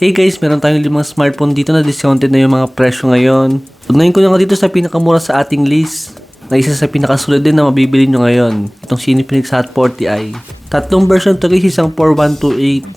Hey guys, meron tayong limang smartphone dito na discounted na yung mga presyo ngayon. Unahin ko na nga dito sa pinakamura sa ating list na isa sa pinakasulad din na mabibili nyo ngayon. Itong Cineplex Hot 40i. Tatlong version to guys, isang 4128,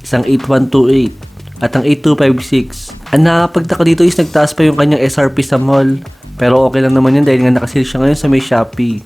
isang 8128, at ang 8256. Ang nakakapagtaka dito is nagtaas pa yung kanyang SRP sa mall. Pero okay lang naman yan dahil nga nakasale siya ngayon sa may Shopee.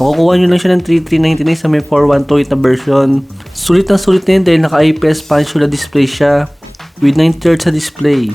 Makukuha nyo lang siya ng 3399 sa may 4128 na version. Sulit na sulit na yun dahil naka-IPS Pansula display siya with 9 thirds sa display.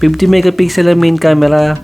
50 megapixel ang main camera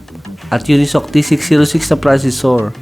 at Unisoc T606 na processor.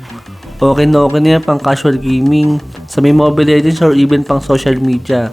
Okay na okay na pang casual gaming sa may Mobile Legends or even pang social media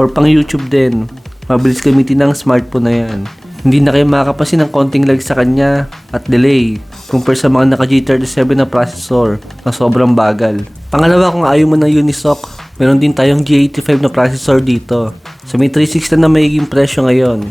or pang YouTube din. Mabilis gamitin ng smartphone na yan. Hindi na kayo makakapasin ng konting lag sa kanya at delay compare sa mga naka G37 na processor na sobrang bagal. Pangalawa kung ayaw mo ng Unisoc, meron din tayong G85 na processor dito. Sa may 360 na magiging presyo ngayon.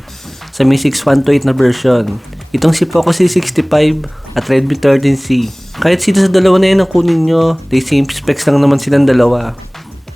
Sa may 6128 na version. Itong si Poco C65 at Redmi 13C. Kahit sito sa dalawa na yan ang kunin nyo, they same specs lang naman silang dalawa.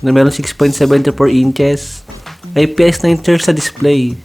Na meron 6.74 inches, IPS 9 Hz sa display,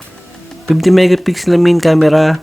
50 megapixel na main camera,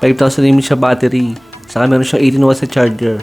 5,000 mAh siya battery, saka meron siyang 18 watts sa charger.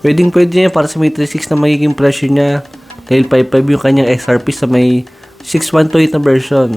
Pwedeng pwede niya para sa may 3.6 na magiging presyo niya dahil 5.5 yung kanyang XRP sa may 6128 na version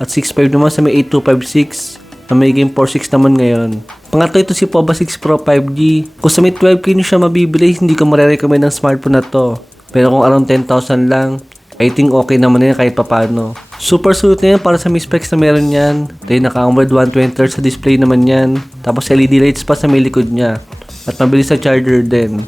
at 6.5 naman sa may 8256 na magiging 4.6 naman ngayon. Pangatlo ito si Poba 6 Pro 5G. Kung sa may 12k nyo siya mabibili, hindi ko marirecommend ng smartphone na to. Pero kung around 10,000 lang, I think okay naman na yan kahit papano. Super suit na yan para sa may specs na meron yan. Dahil naka-AMOLED 120Hz sa display naman yan. Tapos LED lights pa sa may likod niya. At mabilis sa charger din.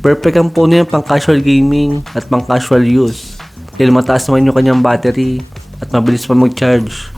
Perfect ang phone yan pang casual gaming at pang casual use. Dahil mataas naman yung kanyang battery at mabilis pa mag-charge.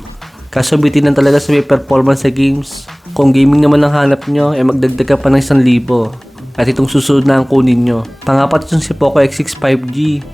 Kaso bitin lang talaga sa may performance sa games. Kung gaming naman ang hanap nyo, eh magdagdag ka pa ng 1,000. At itong susunod na ang kunin nyo. Pangapat itong si Poco X6 5G.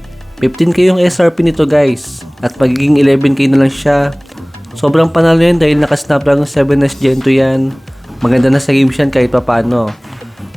15k yung SRP nito guys. At magiging 11k na lang siya. Sobrang panalo yan dahil naka-Snapdragon 7S Gen 2 yan. Maganda na sa games yan kahit papano.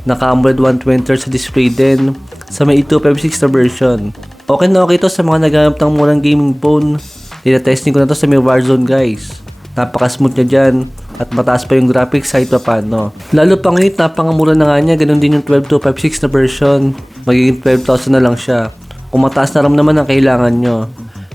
Naka-AMOLED 120Hz sa display din. Sa may 8256 na version. Okay na okay to sa mga naghanap ng murang gaming phone. Tinatesting ko na to sa may Warzone guys. Napaka-smooth niya dyan. At mataas pa yung graphics kahit pa paano. Lalo pa ngayon, napangamura na nga niya. Ganun din yung 12256 na version. Magiging 12,000 na lang siya. Kung mataas na RAM naman ang kailangan nyo.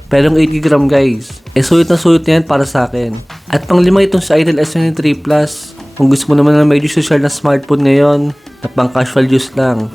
Pero yung 8GB RAM guys, eh sulit na sulit yan para sa akin. At panglima itong sa Itel S23 Plus. Kung gusto mo naman ng medyo social na smartphone ngayon, na pang casual use lang.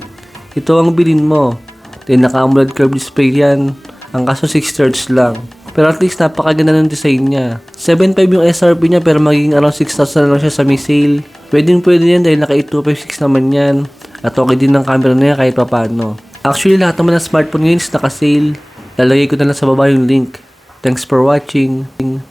Ito ang bilin mo. Then naka-AMOLED curved display yan. Ang kaso 6Hz lang. Pero at least napakaganda ng design niya. 7.5 yung SRP niya pero magiging around 6,000 na lang siya sa may sale. Pwedeng pwede yan dahil naka 8256 naman yan. At okay din ng camera niya kahit papano. Actually lahat naman ng smartphone ngayon is naka-sale. Lalagay ko na lang sa baba yung link. Thanks for watching.